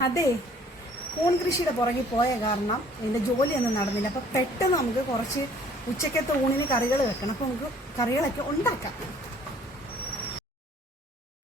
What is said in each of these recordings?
അതെ. കൂൺ കൃഷിയുടെ പുറകിൽ പോയ കാരണം എന്റെ ജോലിയൊന്നും നടന്നില്ല. അപ്പം പെട്ടെന്ന് നമുക്ക് കുറച്ച് ഉച്ചക്കത്തെ ഊണിന് കറികൾ വെക്കണം. അപ്പം നമുക്ക് കറികളൊക്കെ ഉണ്ടാക്കാം.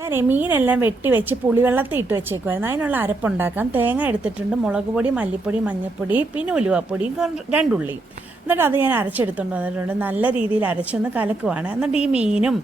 ഞാൻ മീനെല്ലാം വെട്ടി വെച്ച് പുളിവെള്ളത്തിൽ ഇട്ട് വെച്ചേക്കുമായിരുന്നു അതിനുള്ള അരപ്പുണ്ടാക്കാം. തേങ്ങ എടുത്തിട്ടുണ്ട്. മുളക് പൊടി മല്ലിപ്പൊടി മഞ്ഞൾപ്പൊടി പിന്നെ ഉലുവപ്പൊടിയും രണ്ടുള്ളിയും. എന്നിട്ട് അത് ഞാൻ അരച്ചെടുത്തുകൊണ്ട് വന്നിട്ടുണ്ട്. നല്ല രീതിയിൽ അരച്ചൊന്ന് കലക്കുവാണ്. എന്നിട്ട് ഈ മീനും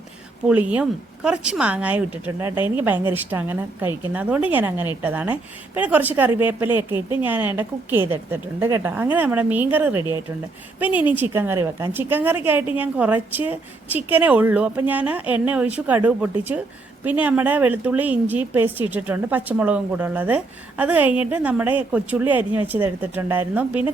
പുളിയും കുറച്ച് മാങ്ങായും ഇട്ടിട്ടുണ്ട് കേട്ടോ. എനിക്ക് ഭയങ്കര ഇഷ്ടം അങ്ങനെ കഴിക്കുന്നത് അതുകൊണ്ട് ഞാൻ അങ്ങനെ ഇട്ടതാണ്. പിന്നെ കുറച്ച് കറിവേപ്പിലയൊക്കെ ഇട്ട് ഞാൻ അതിന്റെ കുക്ക് ചെയ്തെടുത്തിട്ടുണ്ട് കേട്ടോ. അങ്ങനെ നമ്മുടെ മീൻ കറി റെഡി ആയിട്ടുണ്ട്. പിന്നെ ഇനി ചിക്കൻ കറി വെക്കാം. ചിക്കൻ കറിക്കായിട്ട് ഞാൻ കുറച്ച് ചിക്കനേ ഉള്ളൂ. അപ്പം ഞാൻ എണ്ണ ഒഴിച്ചു കടുവ് പൊട്ടിച്ചു പിന്നെ നമ്മുടെ വെളുത്തുള്ളി ഇഞ്ചി പേസ്റ്റ് ഇട്ടിട്ടുണ്ട് പച്ചമുളകും കൂടെ ഉള്ളത്. അത് കഴിഞ്ഞിട്ട് നമ്മുടെ കൊച്ചുള്ളി അരിഞ്ഞ് വെച്ചത് എടുത്തിട്ടുണ്ടായിരുന്നു. പിന്നെ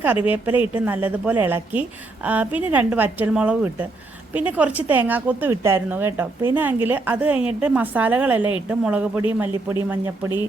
കറിവേപ്പില ഇട്ട് നല്ലതുപോലെ ഇളക്കി പിന്നെ രണ്ട് വറ്റൽമുളകും ഇട്ട്. പിന്നെ കുറച്ച് തേങ്ങാക്കൊത്തും ഇട്ടായിരുന്നു കേട്ടോ. പിന്നെ എങ്കിൽ അത് കഴിഞ്ഞിട്ട് മസാലകളെല്ലാം ഇട്ട് മുളക് പൊടി മല്ലിപ്പൊടി മഞ്ഞൾപ്പൊടി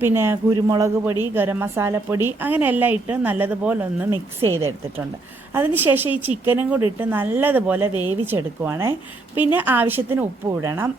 പിന്നെ കുരുമുളക് പൊടി ഗരം മസാലപ്പൊടി അങ്ങനെ എല്ലാം ഇട്ട് നല്ലതുപോലെ ഒന്ന് മിക്സ് ചെയ്തെടുത്തിട്ടുണ്ട്. അതിനുശേഷം ഈ ചിക്കനും കൂടി ഇട്ട് നല്ലതുപോലെ വേവിച്ചെടുക്കുവാണേ. പിന്നെ ആവശ്യത്തിന് ഉപ്പ് ഇടണം.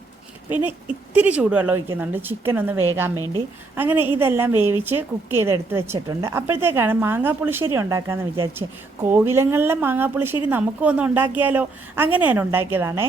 പിന്നെ ഇത്തിരി ചൂടുവെള്ളം ഒഴിക്കുന്നുണ്ട്. ചിക്കൻ ഒന്ന് വേകാൻ വേണ്ടി. അങ്ങനെ ഇതെല്ലാം വേവിച്ച് കുക്ക് ചെയ്തെടുത്ത് വെച്ചിട്ടുണ്ട്. അപ്പോഴത്തേക്കാണ് മാങ്ങാ പുളിശ്ശേരി ഉണ്ടാക്കാമെന്ന് വിചാരിച്ച്. കോവിലങ്ങളിലെ മാങ്ങാ പുളിശ്ശേരി നമുക്കും ഒന്ന് ഉണ്ടാക്കിയാലോ? അങ്ങനെ ഞാൻ ഉണ്ടാക്കിയതാണേ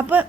അപ്പോൾ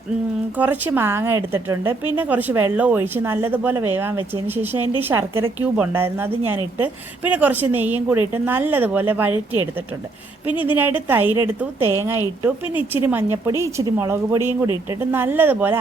കുറച്ച് മാങ്ങ എടുത്തിട്ടുണ്ട്. പിന്നെ കുറച്ച് വെള്ളം ഒഴിച്ച് നല്ലതുപോലെ വേവാൻ വെച്ചതിന് ശേഷം എന്റെ ശർക്കര ക്യൂബ് ഉണ്ടായിരുന്നു. അത് ഞാനിട്ട് പിന്നെ കുറച്ച് നെയ്യും കൂടി ഇട്ട് നല്ലതുപോലെ വഴറ്റിയെടുത്തിട്ടുണ്ട്. പിന്നെ ഇതിനായിട്ട് തൈരെടുത്തു തേങ്ങ ഇട്ടു. പിന്നെ ഇച്ചിരി മഞ്ഞൾപ്പൊടി ഇച്ചിരി മുളക് പൊടിയും കൂടി ഇട്ടിട്ട് നല്ലതുപോലെ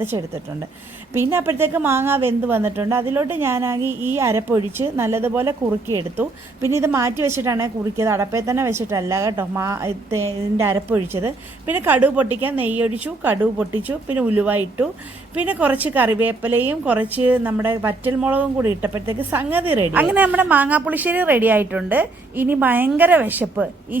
അരച്ചെടുത്തിട്ടുണ്ട് പിന്നെ അപ്പോഴത്തേക്ക് മാങ്ങ വെന്ത് വന്നിട്ടുണ്ട്. അതിലോട്ട് ഞാനാകി ഈ അരപ്പൊഴിച്ച് നല്ലതുപോലെ കുറുക്കിയെടുത്തു. പിന്നെ ഇത് മാറ്റി വെച്ചിട്ടാണ് കുറുക്കിയത്. അടപ്പേ തന്നെ വെച്ചിട്ടല്ല കേട്ടോ മാ ഇത് ഇതിന്റെ അരപ്പൊഴിച്ചത്. പിന്നെ കടുവ് പൊട്ടിക്കാൻ നെയ്യൊഴിച്ചു കടുവ് പൊട്ടിച്ചു പിന്നെ ഉലുവ ഇട്ടു. പിന്നെ കുറച്ച് കറിവേപ്പിലയും കുറച്ച് നമ്മുടെ വറ്റൽമുളകും കൂടി ഇട്ടപ്പോഴത്തേക്ക് സംഗതി റെഡി അങ്ങനെ നമ്മുടെ മാങ്ങാ പുളിശ്ശേരി റെഡി ആയിട്ടുണ്ട്. ഇനി ഭയങ്കര വിശപ്പ്. ഈ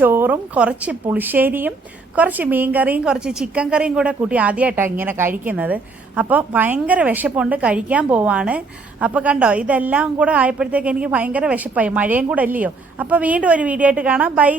ചോറും കുറച്ച് പുളിശ്ശേരിയും കുറച്ച് മീൻ കറിയും കുറച്ച് ചിക്കൻ കറിയും കൂടെ കൂട്ടി ആദ്യമായിട്ടാണ് ഇങ്ങനെ കഴിക്കുന്നത്. അപ്പോൾ ഭയങ്കര വിശപ്പുണ്ട്. കഴിക്കാൻ പോവാണ്. അപ്പോൾ കണ്ടോ ഇതെല്ലാം കൂടെ ആയപ്പോഴത്തേക്ക് എനിക്ക് ഭയങ്കര വിശപ്പായി. മഴയും കൂടെ അല്ലയോ? അപ്പോൾ വീണ്ടും ഒരു വീഡിയോ ആയിട്ട് കാണാം. ബൈ